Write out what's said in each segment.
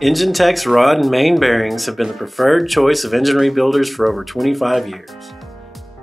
EngineTech's rod and main bearings have been the preferred choice of engine rebuilders for over 25 years.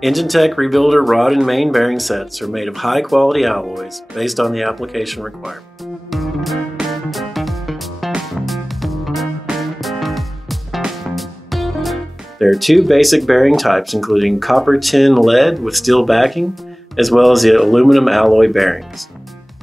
EngineTech Rebuilder rod and main bearing sets are made of high quality alloys based on the application requirement. There are two basic bearing types including copper tin lead with steel backing as well as the aluminum alloy bearings.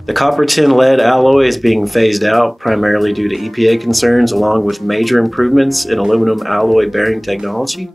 The copper tin lead alloy is being phased out primarily due to EPA concerns along with major improvements in aluminum alloy bearing technology,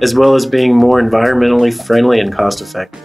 as well as being more environmentally friendly and cost effective.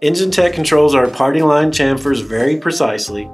EngineTech controls our parting line chamfers very precisely,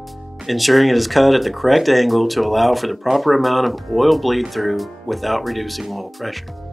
ensuring it is cut at the correct angle to allow for the proper amount of oil bleed through without reducing oil pressure.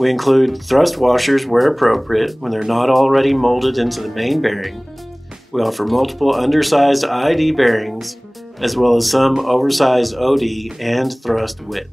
We include thrust washers where appropriate when they're not already molded into the main bearing. We offer multiple undersized ID bearings as well as some oversized OD and thrust width.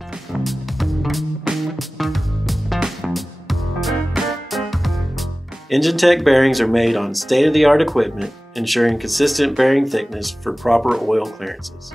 EngineTech bearings are made on state-of-the-art equipment, ensuring consistent bearing thickness for proper oil clearances.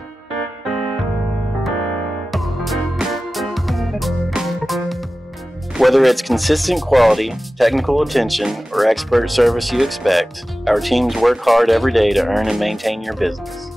Whether it's consistent quality, technical attention, or expert service you expect, our teams work hard every day to earn and maintain your business.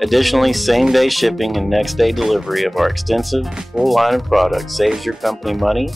Additionally, same day shipping and next day delivery of our extensive, full line of products saves your company money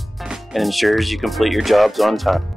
and ensures you complete your jobs on time.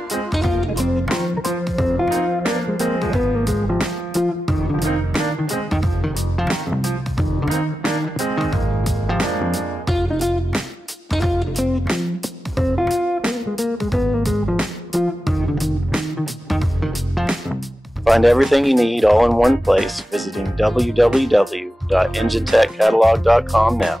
Find everything you need all in one place visiting www.enginetechcatalog.com now.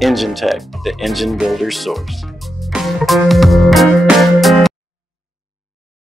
Engine Tech, the engine builder's source.